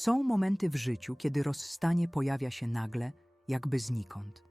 Są momenty w życiu, kiedy rozstanie pojawia się nagle, jakby znikąd.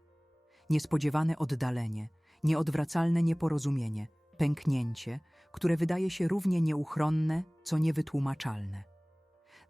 Niespodziewane oddalenie, nieodwracalne nieporozumienie, pęknięcie, które wydaje się równie nieuchronne, co niewytłumaczalne.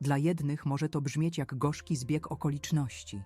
Dla jednych może to brzmieć jak gorzki zbieg okoliczności,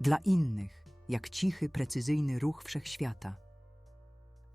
dla innych jak cichy, precyzyjny ruch wszechświata.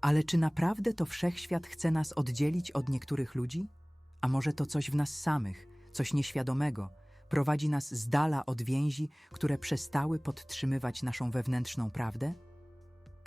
Ale czy naprawdę to wszechświat chce nas oddzielić od niektórych ludzi? A może to coś w nas samych, coś nieświadomego, prowadzi nas z dala od więzi, które przestały podtrzymywać naszą wewnętrzną prawdę?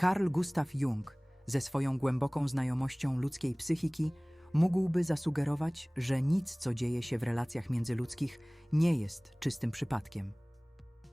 Carl Gustav Jung, ze swoją głęboką znajomością ludzkiej psychiki, mógłby zasugerować, że nic, co dzieje się w relacjach międzyludzkich, nie jest czystym przypadkiem.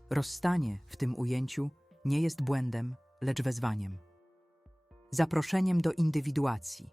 Rozstanie w tym ujęciu nie jest błędem, lecz wezwaniem. Zaproszeniem do indywiduacji,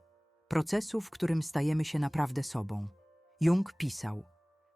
procesu, w którym stajemy się naprawdę sobą. Jung pisał: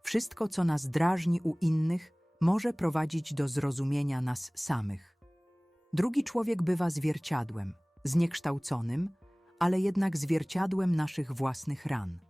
Wszystko, co nas drażni u innych, może prowadzić do zrozumienia nas samych. Drugi człowiek bywa zwierciadłem, zniekształconym, ale jednak zwierciadłem naszych własnych ran.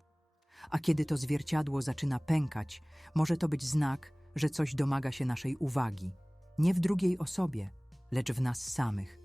A kiedy to zwierciadło zaczyna pękać, może to być znak, że coś domaga się naszej uwagi, nie w drugiej osobie, lecz w nas samych.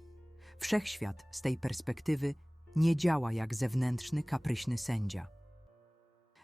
Wszechświat z tej perspektywy nie działa jak zewnętrzny, kapryśny sędzia.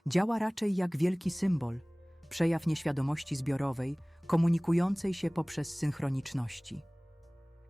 Działa raczej jak wielki symbol, przejaw nieświadomości zbiorowej, komunikującej się poprzez synchroniczności.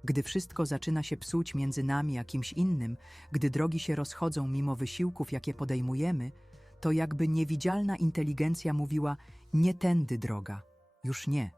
Gdy wszystko zaczyna się psuć między nami a kimś innym, gdy drogi się rozchodzą mimo wysiłków, jakie podejmujemy, to jakby niewidzialna inteligencja mówiła: Nie tędy droga, już nie,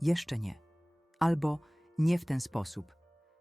jeszcze nie. Albo nie w ten sposób.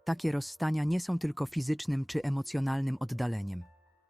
Takie rozstania nie są tylko fizycznym czy emocjonalnym oddaleniem.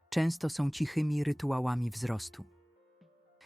Często są cichymi rytuałami wzrostu.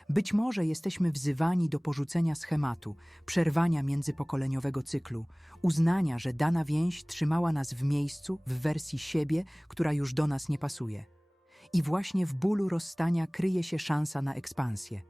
Być może jesteśmy wzywani do porzucenia schematu, przerwania międzypokoleniowego cyklu, uznania, że dana więź trzymała nas w miejscu, w wersji siebie, która już do nas nie pasuje. I właśnie w bólu rozstania kryje się szansa na ekspansję.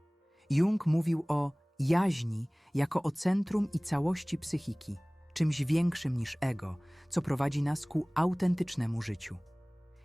Jung mówił o jaźni jako o centrum i całości psychiki, czymś większym niż ego, co prowadzi nas ku autentycznemu życiu.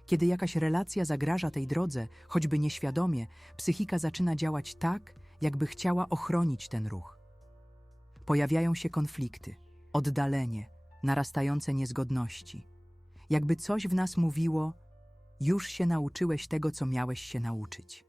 Kiedy jakaś relacja zagraża tej drodze, choćby nieświadomie, psychika zaczyna działać tak, jakby chciała ochronić ten ruch. Pojawiają się konflikty, oddalenie, narastające niezgodności. Jakby coś w nas mówiło: Już się nauczyłeś tego, co miałeś się nauczyć.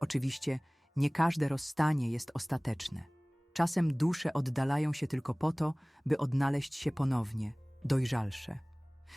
Oczywiście nie każde rozstanie jest ostateczne. Czasem dusze oddalają się tylko po to, by odnaleźć się ponownie, dojrzalsze.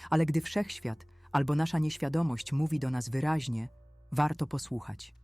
Ale gdy wszechświat albo nasza nieświadomość mówi do nas wyraźnie, warto posłuchać.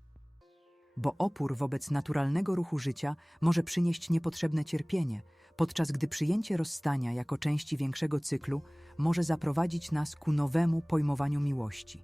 Bo opór wobec naturalnego ruchu życia może przynieść niepotrzebne cierpienie, podczas gdy przyjęcie rozstania jako części większego cyklu może zaprowadzić nas ku nowemu pojmowaniu miłości.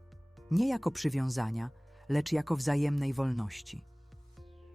Nie jako przywiązania, lecz jako wzajemnej wolności.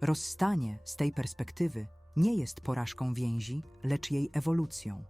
Rozstanie z tej perspektywy nie jest porażką więzi, lecz jej ewolucją.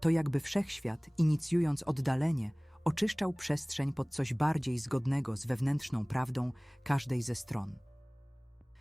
To jakby wszechświat, inicjując oddalenie, oczyszczał przestrzeń pod coś bardziej zgodnego z wewnętrzną prawdą każdej ze stron.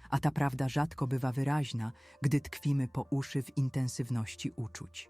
A ta prawda rzadko bywa wyraźna, gdy tkwimy po uszy w intensywności uczuć.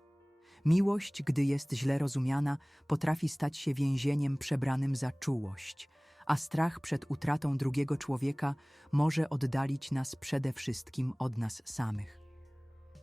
Miłość, gdy jest źle rozumiana, potrafi stać się więzieniem przebranym za czułość, a strach przed utratą drugiego człowieka może oddalić nas przede wszystkim od nas samych.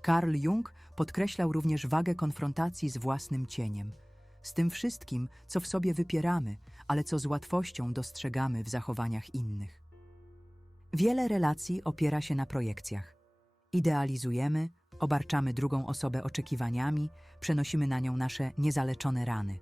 Carl Jung podkreślał również wagę konfrontacji z własnym cieniem, z tym wszystkim, co w sobie wypieramy, ale co z łatwością dostrzegamy w zachowaniach innych. Wiele relacji opiera się na projekcjach. Idealizujemy, obarczamy drugą osobę oczekiwaniami, przenosimy na nią nasze niezaleczone rany.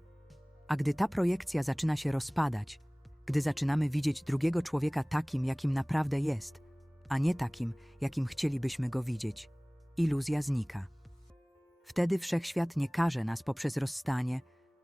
A gdy ta projekcja zaczyna się rozpadać, gdy zaczynamy widzieć drugiego człowieka takim, jakim naprawdę jest, a nie takim, jakim chcielibyśmy go widzieć, iluzja znika. Wtedy wszechświat nie karze nas poprzez rozstanie,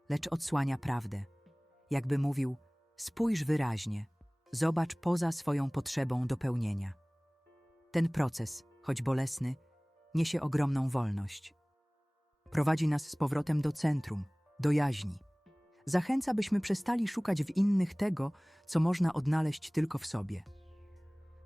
lecz odsłania prawdę. Jakby mówił: spójrz wyraźnie, zobacz poza swoją potrzebą dopełnienia. Ten proces, choć bolesny, niesie ogromną wolność. Prowadzi nas z powrotem do centrum, do jaźni. Zachęca, byśmy przestali szukać w innych tego, co można odnaleźć tylko w sobie.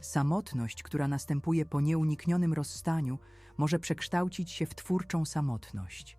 Samotność, która następuje po nieuniknionym rozstaniu, może przekształcić się w twórczą samotność.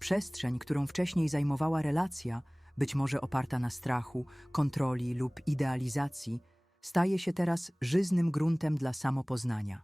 Przestrzeń, którą wcześniej zajmowała relacja, być może oparta na strachu, kontroli lub idealizacji, staje się teraz żyznym gruntem dla samopoznania.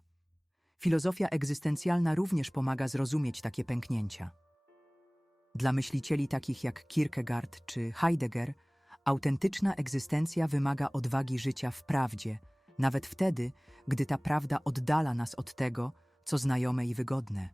Filozofia egzystencjalna również pomaga zrozumieć takie pęknięcia. Dla myślicieli takich jak Kierkegaard czy Heidegger, autentyczna egzystencja wymaga odwagi życia w prawdzie, nawet wtedy, gdy ta prawda oddala nas od tego, co znajome i wygodne.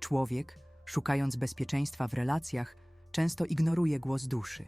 Człowiek, szukając bezpieczeństwa w relacjach, często ignoruje głos duszy.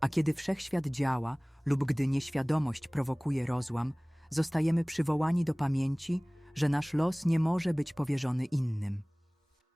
A kiedy wszechświat działa lub gdy nieświadomość prowokuje rozłam, zostajemy przywołani do pamięci, że nasz los nie może być powierzony innym.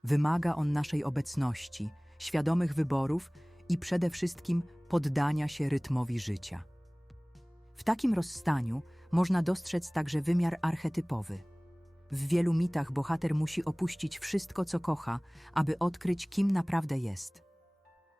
Wymaga on naszej obecności, świadomych wyborów i przede wszystkim poddania się rytmowi życia. W takim rozstaniu można dostrzec także wymiar archetypowy. W wielu mitach bohater musi opuścić wszystko, co kocha, aby odkryć, kim naprawdę jest.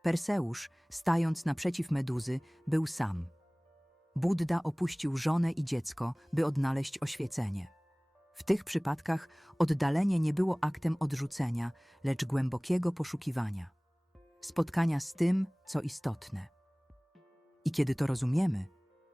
Perseusz, stając naprzeciw Meduzy, był sam. Budda opuścił żonę i dziecko, by odnaleźć oświecenie. W tych przypadkach oddalenie nie było aktem odrzucenia, lecz głębokiego poszukiwania. Spotkania z tym, co istotne. I kiedy to rozumiemy,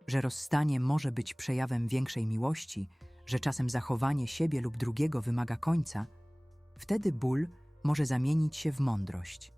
że rozstanie może być przejawem większej miłości, że czasem zachowanie siebie lub drugiego wymaga końca, wtedy ból może zamienić się w mądrość.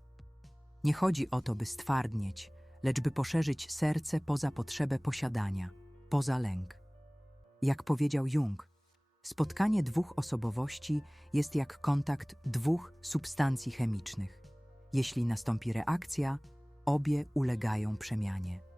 Nie chodzi o to, by stwardnieć, lecz by poszerzyć serce poza potrzebę posiadania, poza lęk. Jak powiedział Jung, spotkanie dwóch osobowości jest jak kontakt dwóch substancji chemicznych. Jeśli nastąpi reakcja, obie ulegają przemianie.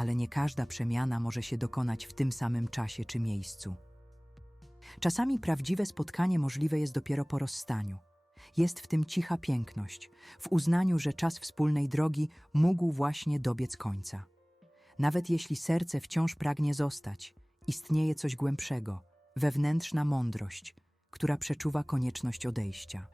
Ale nie każda przemiana może się dokonać w tym samym czasie czy miejscu. Czasami prawdziwe spotkanie możliwe jest dopiero po rozstaniu. Jest w tym cicha piękność, w uznaniu, że czas wspólnej drogi mógł właśnie dobiec końca. Nawet jeśli serce wciąż pragnie zostać, istnieje coś głębszego, wewnętrzna mądrość, która przeczuwa konieczność odejścia.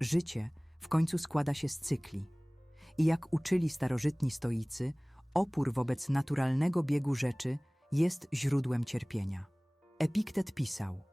Życie w końcu składa się z cykli. I jak uczyli starożytni stoicy, opór wobec naturalnego biegu rzeczy jest źródłem cierpienia. Epiktet pisał: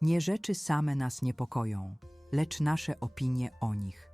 Nie rzeczy same nas niepokoją, lecz nasze opinie o nich.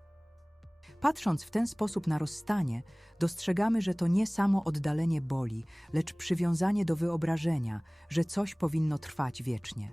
Patrząc w ten sposób na rozstanie, dostrzegamy, że to nie samo oddalenie boli, lecz przywiązanie do wyobrażenia, że coś powinno trwać wiecznie.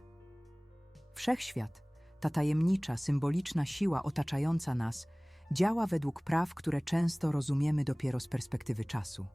Wszechświat, ta tajemnicza, symboliczna siła otaczająca nas, działa według praw, które często rozumiemy dopiero z perspektywy czasu.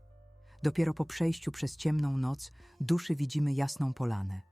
Dopiero po przejściu przez ciemną noc duszy widzimy jasną polanę.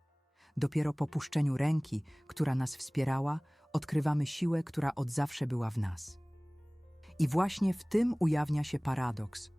Dopiero po puszczeniu ręki, która nas wspierała, odkrywamy siłę, która od zawsze była w nas. I właśnie w tym ujawnia się paradoks.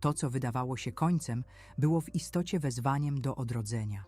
To, co wydawało się końcem, było w istocie wezwaniem do odrodzenia.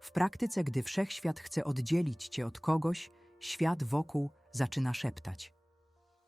W praktyce, gdy wszechświat chce oddzielić cię od kogoś, świat wokół zaczyna szeptać.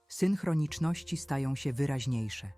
Synchroniczności stają się wyraźniejsze.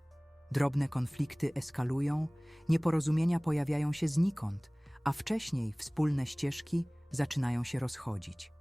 Drobne konflikty eskalują, nieporozumienia pojawiają się znikąd, a wcześniej wspólne ścieżki zaczynają się rozchodzić.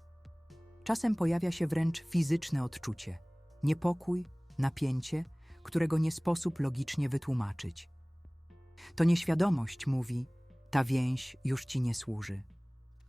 Czasem pojawia się wręcz fizyczne odczucie niepokój, napięcie, którego nie sposób logicznie wytłumaczyć. To nieświadomość mówi: Ta więź już ci nie służy.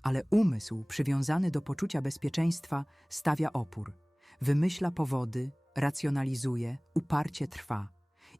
Ale umysł, przywiązany do poczucia bezpieczeństwa, stawia opór, wymyśla powody, racjonalizuje, uparcie trwa.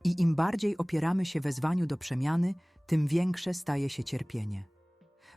I im bardziej opieramy się wezwaniu do przemiany, tym większe staje się cierpienie.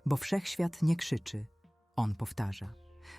Bo wszechświat nie krzyczy, on powtarza.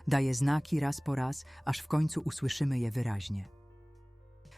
Daje znaki raz po raz, aż w końcu usłyszymy je wyraźnie.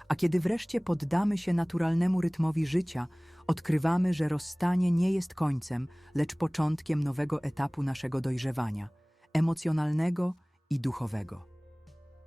A kiedy wreszcie poddamy się naturalnemu rytmowi życia, odkrywamy, że rozstanie nie jest końcem, lecz początkiem nowego etapu naszego dojrzewania emocjonalnego i duchowego.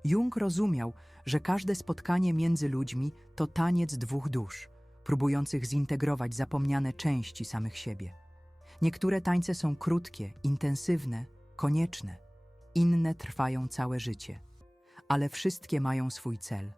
Jung rozumiał, że każde spotkanie między ludźmi to taniec dwóch dusz, próbujących zintegrować zapomniane części samych siebie. Niektóre tańce są krótkie, intensywne, konieczne, inne trwają całe życie, ale wszystkie mają swój cel.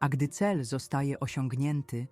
A gdy cel zostaje osiągnięty,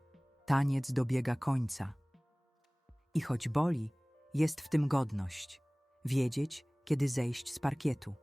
taniec dobiega końca. I choć boli, jest w tym godność wiedzieć, kiedy zejść z parkietu.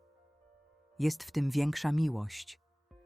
Jest w tym większa miłość,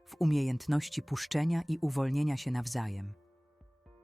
w umiejętności puszczenia i uwolnienia się nawzajem.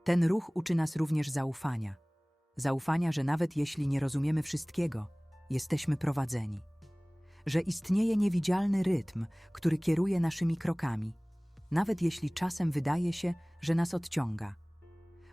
Ten ruch uczy nas również zaufania. Zaufania, że nawet jeśli nie rozumiemy wszystkiego, jesteśmy prowadzeni. Że istnieje niewidzialny rytm, który kieruje naszymi krokami, nawet jeśli czasem wydaje się, że nas odciąga.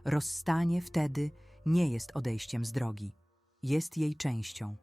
Rozstanie wtedy nie jest odejściem z drogi, jest jej częścią.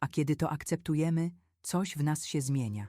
A kiedy to akceptujemy, coś w nas się zmienia.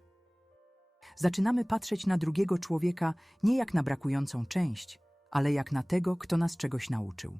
Zaczynamy patrzeć na drugiego człowieka nie jak na brakującą część, ale jak na tego, kto nas czegoś nauczył.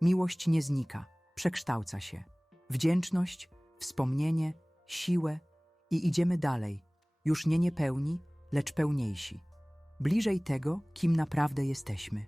Miłość nie znika, przekształca się. Wdzięczność, wspomnienie, siłę i idziemy dalej, już nie niepełni, lecz pełniejsi. Bliżej tego, kim naprawdę jesteśmy.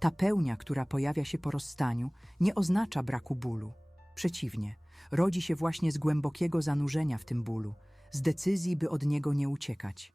Ta pełnia, która pojawia się po rozstaniu, nie oznacza braku bólu. Przeciwnie, rodzi się właśnie z głębokiego zanurzenia w tym bólu, z decyzji, by od niego nie uciekać.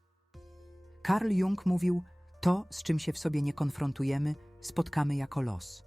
Carl Jung mówił: To, z czym się w sobie nie konfrontujemy, spotkamy jako los.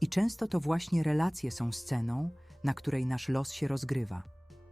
I często to właśnie relacje są sceną, na której nasz los się rozgrywa,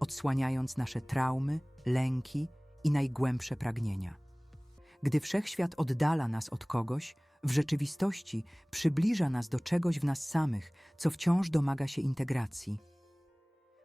odsłaniając nasze traumy, lęki i najgłębsze pragnienia. Gdy wszechświat oddala nas od kogoś, w rzeczywistości przybliża nas do czegoś w nas samych, co wciąż domaga się integracji.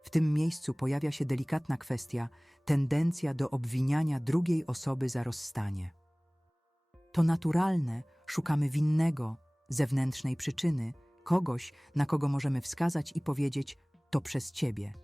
W tym miejscu pojawia się delikatna kwestia tendencja do obwiniania drugiej osoby za rozstanie. To naturalne, szukamy winnego, zewnętrznej przyczyny, kogoś, na kogo możemy wskazać i powiedzieć: To przez ciebie.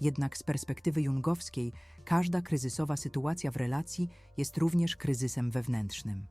Jednak z perspektywy jungowskiej, każda kryzysowa sytuacja w relacji jest również kryzysem wewnętrznym.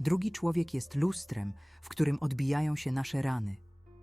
Drugi człowiek jest lustrem, w którym odbijają się nasze rany.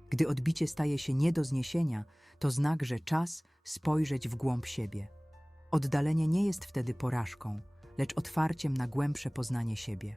Gdy odbicie staje się nie do zniesienia, to znak, że czas spojrzeć w głąb siebie. Oddalenie nie jest wtedy porażką, lecz otwarciem na głębsze poznanie siebie.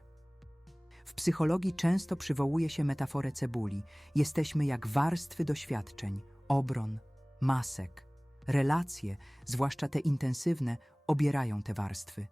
W psychologii często przywołuje się metaforę cebuli. Jesteśmy jak warstwy doświadczeń, obron, masek. Relacje, zwłaszcza te intensywne, obierają te warstwy.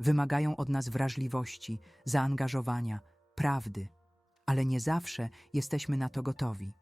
Wymagają od nas wrażliwości, zaangażowania, prawdy, ale nie zawsze jesteśmy na to gotowi.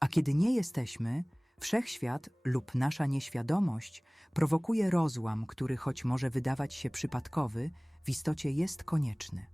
A kiedy nie jesteśmy, wszechświat lub nasza nieświadomość prowokuje rozłam, który choć może wydawać się przypadkowy, w istocie jest konieczny.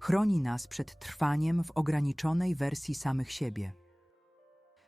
Chroni nas przed trwaniem w ograniczonej wersji samych siebie.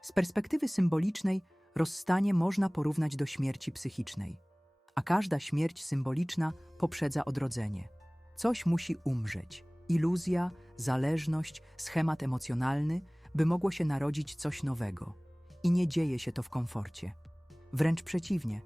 Z perspektywy symbolicznej rozstanie można porównać do śmierci psychicznej, a każda śmierć symboliczna poprzedza odrodzenie. Coś musi umrzeć iluzja, zależność, schemat emocjonalny, by mogło się narodzić coś nowego. I nie dzieje się to w komforcie. Wręcz przeciwnie,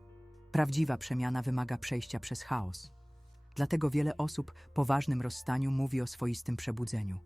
prawdziwa przemiana wymaga przejścia przez chaos. Dlatego wiele osób po ważnym rozstaniu mówi o swoistym przebudzeniu.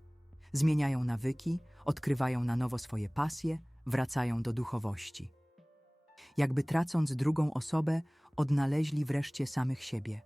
Zmieniają nawyki, odkrywają na nowo swoje pasje, wracają do duchowości. Jakby tracąc drugą osobę, odnaleźli wreszcie samych siebie.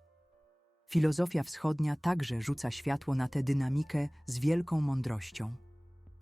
Filozofia wschodnia także rzuca światło na tę dynamikę z wielką mądrością.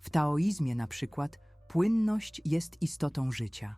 W taoizmie na przykład płynność jest istotą życia.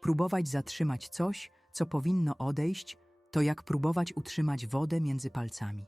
Próbować zatrzymać coś, co powinno odejść, to jak próbować utrzymać wodę między palcami.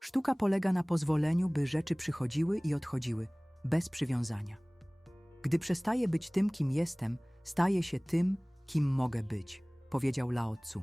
Sztuka polega na pozwoleniu, by rzeczy przychodziły i odchodziły, bez przywiązania. Gdy przestaję być tym, kim jestem, staję się tym, kim mogę być, powiedział Lao Tzu.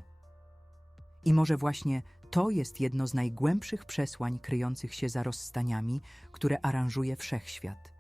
I może właśnie to jest jedno z najgłębszych przesłań kryjących się za rozstaniami, które aranżuje wszechświat.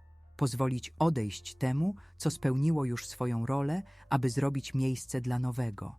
Pozwolić odejść temu, co spełniło już swoją rolę, aby zrobić miejsce dla nowego.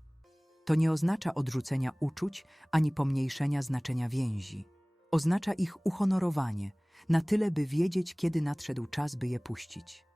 To nie oznacza odrzucenia uczuć ani pomniejszenia znaczenia więzi. Oznacza ich uhonorowanie, na tyle, by wiedzieć, kiedy nadszedł czas, by je puścić.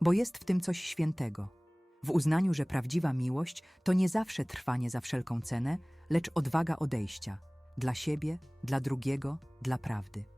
Bo jest w tym coś świętego. W uznaniu, że prawdziwa miłość to nie zawsze trwanie za wszelką cenę, lecz odwaga odejścia dla siebie, dla drugiego, dla prawdy.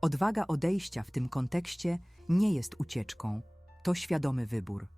Odwaga odejścia w tym kontekście nie jest ucieczką, to świadomy wybór.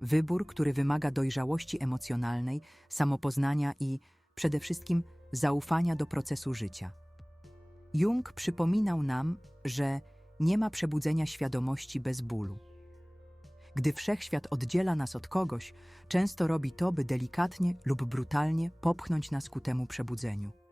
Wybór, który wymaga dojrzałości emocjonalnej, samopoznania i przede wszystkim zaufania do procesu życia. Jung przypominał nam, że nie ma przebudzenia świadomości bez bólu. Gdy wszechświat oddziela nas od kogoś, często robi to, by delikatnie lub brutalnie popchnąć nas ku temu przebudzeniu.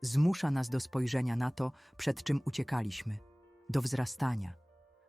Zmusza nas do spojrzenia na to, przed czym uciekaliśmy, do wzrastania,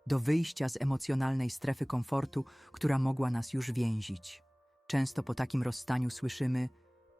do wyjścia z emocjonalnej strefy komfortu, która mogła nas już więzić. Często po takim rozstaniu słyszymy: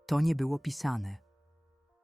To nie było pisane.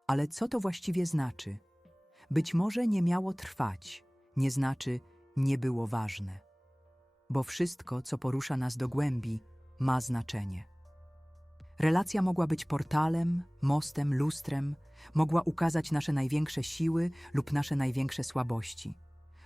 Ale co to właściwie znaczy? Być może nie miało trwać, nie znaczy nie było ważne bo wszystko, co porusza nas do głębi, ma znaczenie. Relacja mogła być portalem, mostem, lustrem, mogła ukazać nasze największe siły lub nasze największe słabości.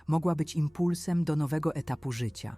Mogła być impulsem do nowego etapu życia.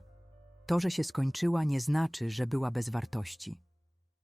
To, że się skończyła, nie znaczy, że była bez wartości.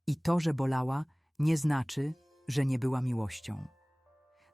I to, że bolała, nie znaczy, że nie była miłością.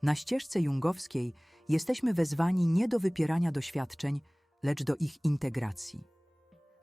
Na ścieżce jungowskiej jesteśmy wezwani nie do wypierania doświadczeń, lecz do ich integracji.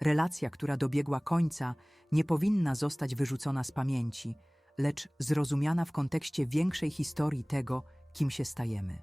Relacja, która dobiegła końca, nie powinna zostać wyrzucona z pamięci, lecz zrozumiana w kontekście większej historii tego, kim się stajemy.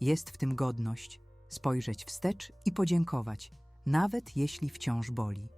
Jest w tym godność spojrzeć wstecz i podziękować, nawet jeśli wciąż boli.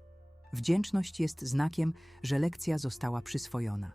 Wdzięczność jest znakiem, że lekcja została przyswojona.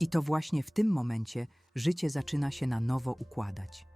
I to właśnie w tym momencie życie zaczyna się na nowo układać.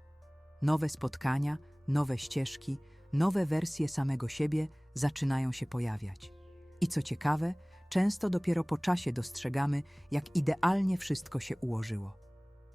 Nowe spotkania, nowe ścieżki, nowe wersje samego siebie zaczynają się pojawiać. I co ciekawe, często dopiero po czasie dostrzegamy, jak idealnie wszystko się ułożyło.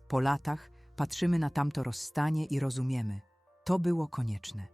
Po latach patrzymy na tamto rozstanie i rozumiemy, to było konieczne.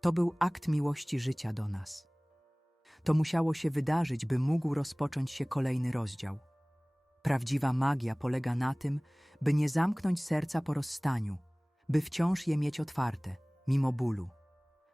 To był akt miłości życia do nas. To musiało się wydarzyć, by mógł rozpocząć się kolejny rozdział. Prawdziwa magia polega na tym, by nie zamknąć serca po rozstaniu, by wciąż je mieć otwarte, mimo bólu,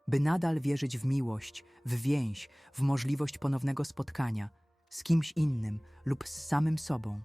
by nadal wierzyć w miłość, w więź, w możliwość ponownego spotkania z kimś innym lub z samym sobą,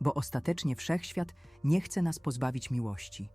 bo ostatecznie wszechświat nie chce nas pozbawić miłości.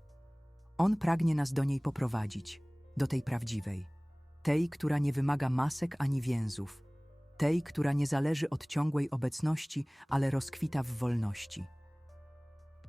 On pragnie nas do niej poprowadzić, do tej prawdziwej, tej, która nie wymaga masek ani więzów, tej, która nie zależy od ciągłej obecności, ale rozkwita w wolności.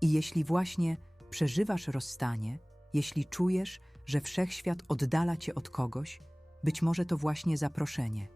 I jeśli właśnie przeżywasz rozstanie, jeśli czujesz, że wszechświat oddala cię od kogoś, być może to właśnie zaproszenie.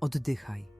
Oddychaj,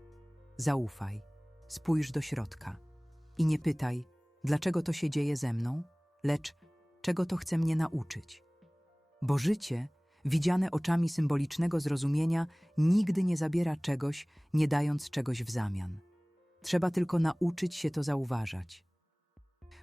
zaufaj, spójrz do środka i nie pytaj, dlaczego to się dzieje ze mną, lecz czego to chce mnie nauczyć. Bo życie, widziane oczami symbolicznego zrozumienia, nigdy nie zabiera czegoś, nie dając czegoś w zamian. Trzeba tylko nauczyć się to zauważać.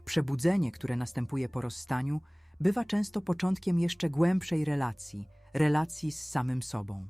Przebudzenie, które następuje po rozstaniu, bywa często początkiem jeszcze głębszej relacji, relacji z samym sobą.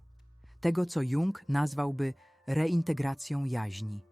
Tego, co Jung nazwałby reintegracją jaźni.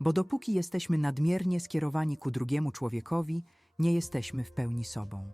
Bo dopóki jesteśmy nadmiernie skierowani ku drugiemu człowiekowi, nie jesteśmy w pełni sobą.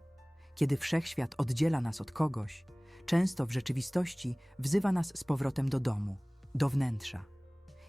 Kiedy wszechświat oddziela nas od kogoś, często w rzeczywistości wzywa nas z powrotem do domu, do wnętrza.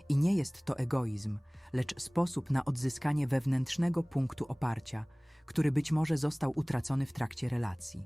I nie jest to egoizm, lecz sposób na odzyskanie wewnętrznego punktu oparcia, który być może został utracony w trakcie relacji.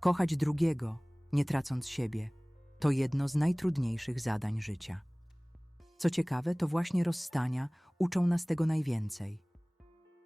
Kochać drugiego, nie tracąc siebie, to jedno z najtrudniejszych zadań życia. Co ciekawe, to właśnie rozstania uczą nas tego najwięcej.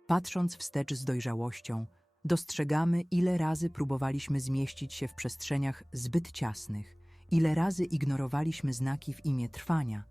Patrząc wstecz z dojrzałością, dostrzegamy, ile razy próbowaliśmy zmieścić się w przestrzeniach zbyt ciasnych, ile razy ignorowaliśmy znaki w imię trwania,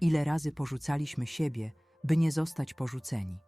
ile razy porzucaliśmy siebie, by nie zostać porzuceni.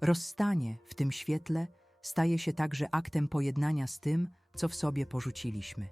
Rozstanie w tym świetle staje się także aktem pojednania z tym, co w sobie porzuciliśmy.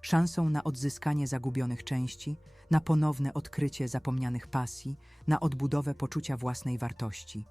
Szansą na odzyskanie zagubionych części, na ponowne odkrycie zapomnianych pasji, na odbudowę poczucia własnej wartości.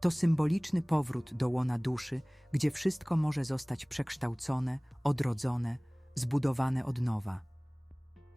To symboliczny powrót do łona duszy, gdzie wszystko może zostać przekształcone, odrodzone, zbudowane od nowa.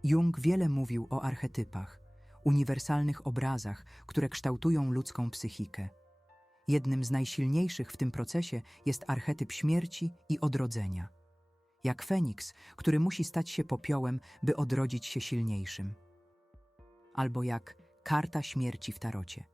Jung wiele mówił o archetypach, uniwersalnych obrazach, które kształtują ludzką psychikę. Jednym z najsilniejszych w tym procesie jest archetyp śmierci i odrodzenia. Jak Feniks, który musi stać się popiołem, by odrodzić się silniejszym. Albo jak karta śmierci w tarocie,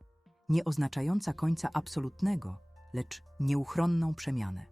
nie oznaczająca końca absolutnego, lecz nieuchronną przemianę.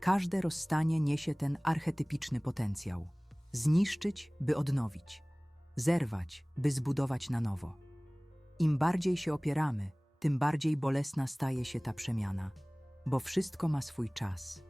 Każde rozstanie niesie ten archetypiczny potencjał zniszczyć, by odnowić, zerwać, by zbudować na nowo. Im bardziej się opieramy, tym bardziej bolesna staje się ta przemiana, bo wszystko ma swój czas.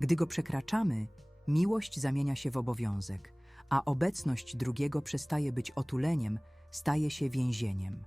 Gdy go przekraczamy, miłość zamienia się w obowiązek, a obecność drugiego przestaje być otuleniem, staje się więzieniem.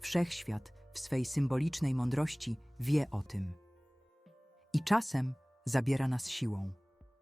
Wszechświat w swej symbolicznej mądrości wie o tym. I czasem zabiera nas siłą.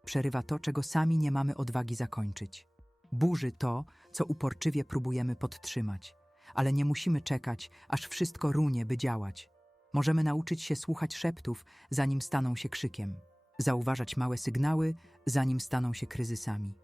Przerywa to, czego sami nie mamy odwagi zakończyć. Burzy to, co uporczywie próbujemy podtrzymać ale nie musimy czekać, aż wszystko runie, by działać. Możemy nauczyć się słuchać szeptów, zanim staną się krzykiem, zauważać małe sygnały, zanim staną się kryzysami,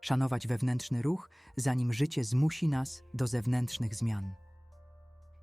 szanować wewnętrzny ruch, zanim życie zmusi nas do zewnętrznych zmian.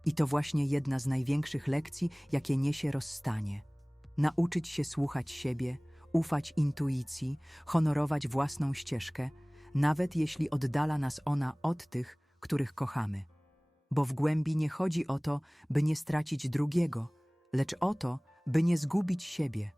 I to właśnie jedna z największych lekcji, jakie niesie rozstanie. Nauczyć się słuchać siebie, ufać intuicji, honorować własną ścieżkę, nawet jeśli oddala nas ona od tych, których kochamy. Bo w głębi nie chodzi o to, by nie stracić drugiego, lecz o to, by nie zgubić siebie.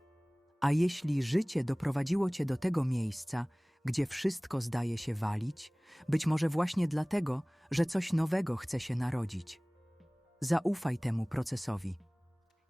A jeśli życie doprowadziło cię do tego miejsca, gdzie wszystko zdaje się walić, być może właśnie dlatego, że coś nowego chce się narodzić. Zaufaj temu procesowi.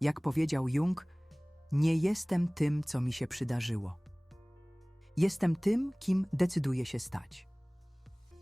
Jak powiedział Jung, nie jestem tym, co mi się przydarzyło. Jestem tym, kim decyduję się stać.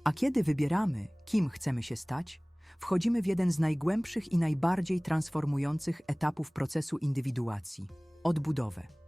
A kiedy wybieramy, kim chcemy się stać, wchodzimy w jeden z najgłębszych i najbardziej transformujących etapów procesu indywiduacji odbudowę.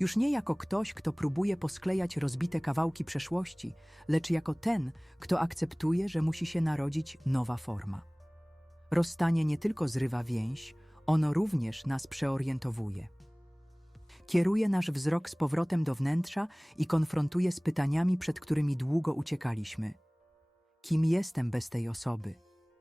Już nie jako ktoś, kto próbuje posklejać rozbite kawałki przeszłości, lecz jako ten, kto akceptuje, że musi się narodzić nowa forma. Rozstanie nie tylko zrywa więź, ono również nas przeorientowuje. Kieruje nasz wzrok z powrotem do wnętrza i konfrontuje z pytaniami, przed którymi długo uciekaliśmy. Kim jestem bez tej osoby?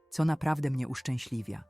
Co naprawdę mnie uszczęśliwia?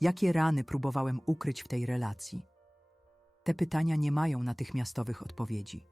Jakie rany próbowałem ukryć w tej relacji? Te pytania nie mają natychmiastowych odpowiedzi.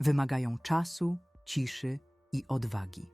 Wymagają czasu, ciszy i odwagi.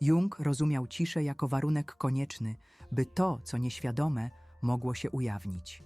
Jung rozumiał ciszę jako warunek konieczny, by to, co nieświadome, mogło się ujawnić.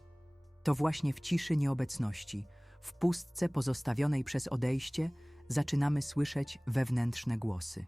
To właśnie w ciszy nieobecności, w pustce pozostawionej przez odejście, zaczynamy słyszeć wewnętrzne głosy.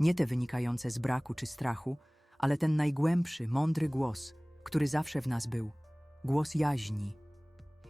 Nie te wynikające z braku czy strachu, ale ten najgłębszy, mądry głos, który zawsze w nas był głos jaźni.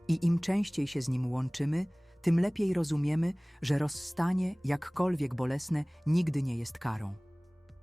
I im częściej się z nim łączymy, tym lepiej rozumiemy, że rozstanie, jakkolwiek bolesne, nigdy nie jest karą.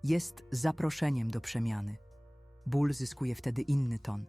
Jest zaproszeniem do przemiany. Ból zyskuje wtedy inny ton.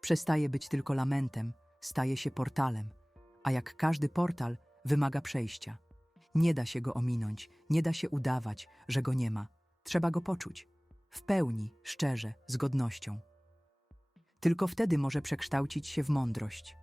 Przestaje być tylko lamentem, staje się portalem, a jak każdy portal, wymaga przejścia. Nie da się go ominąć, nie da się udawać, że go nie ma. Trzeba go poczuć. W pełni, szczerze, z godnością. Tylko wtedy może przekształcić się w mądrość.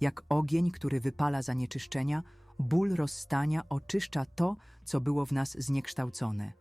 Jak ogień, który wypala zanieczyszczenia, ból rozstania oczyszcza to, co było w nas zniekształcone.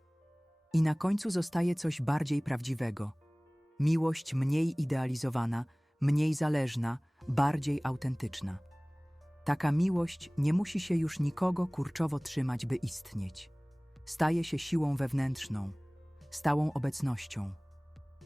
I na końcu zostaje coś bardziej prawdziwego. Miłość mniej idealizowana, mniej zależna, bardziej autentyczna. Taka miłość nie musi się już nikogo kurczowo trzymać, by istnieć. Staje się siłą wewnętrzną, stałą obecnością,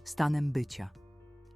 stanem bycia.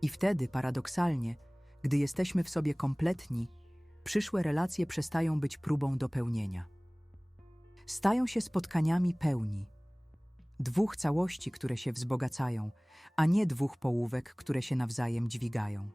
I wtedy, paradoksalnie, gdy jesteśmy w sobie kompletni, przyszłe relacje przestają być próbą dopełnienia. Stają się spotkaniami pełni. Dwóch całości, które się wzbogacają, a nie dwóch połówek, które się nawzajem dźwigają.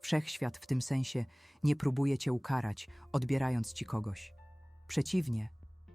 Wszechświat w tym sensie nie próbuje cię ukarać, odbierając ci kogoś. Przeciwnie,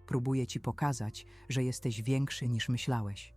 próbuje ci pokazać, że jesteś większy niż myślałeś,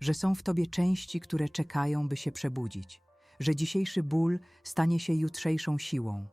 że są w tobie części, które czekają, by się przebudzić, że dzisiejszy ból stanie się jutrzejszą siłą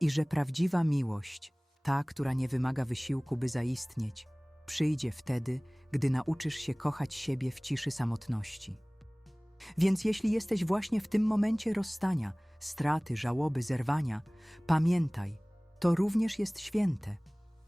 i że prawdziwa miłość, ta, która nie wymaga wysiłku, by zaistnieć, przyjdzie wtedy, gdy nauczysz się kochać siebie w ciszy samotności. Więc jeśli jesteś właśnie w tym momencie rozstania, straty, żałoby, zerwania, pamiętaj, to również jest święte.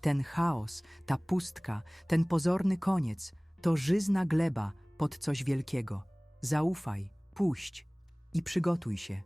Ten chaos, ta pustka, ten pozorny koniec to żyzna gleba pod coś wielkiego. Zaufaj, puść i przygotuj się.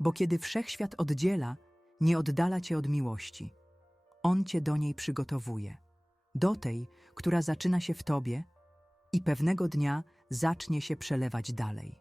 Bo kiedy wszechświat oddziela, nie oddala cię od miłości. On cię do niej przygotowuje. Do tej, która zaczyna się w tobie i pewnego dnia zacznie się przelewać dalej.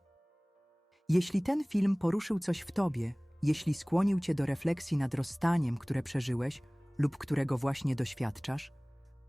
Jeśli ten film poruszył coś w tobie, jeśli skłonił cię do refleksji nad rozstaniem, które przeżyłeś lub którego właśnie doświadczasz,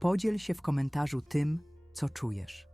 podziel się w komentarzu tym, co czujesz.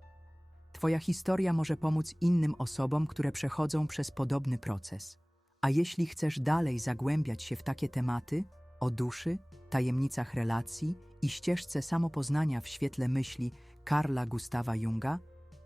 Twoja historia może pomóc innym osobom, które przechodzą przez podobny proces. A jeśli chcesz dalej zagłębiać się w takie tematy o duszy, tajemnicach relacji i ścieżce samopoznania w świetle myśli Karla Gustawa Junga,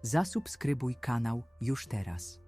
zasubskrybuj kanał już teraz.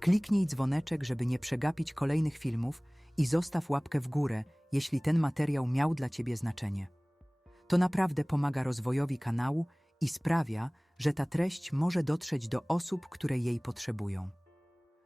Kliknij dzwoneczek, żeby nie przegapić kolejnych filmów i zostaw łapkę w górę, jeśli ten materiał miał dla Ciebie znaczenie. To naprawdę pomaga rozwojowi kanału i sprawia, że ta treść może dotrzeć do osób, które jej potrzebują.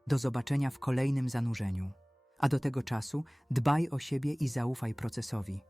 Do zobaczenia w kolejnym zanurzeniu. A do tego czasu dbaj o siebie i zaufaj procesowi.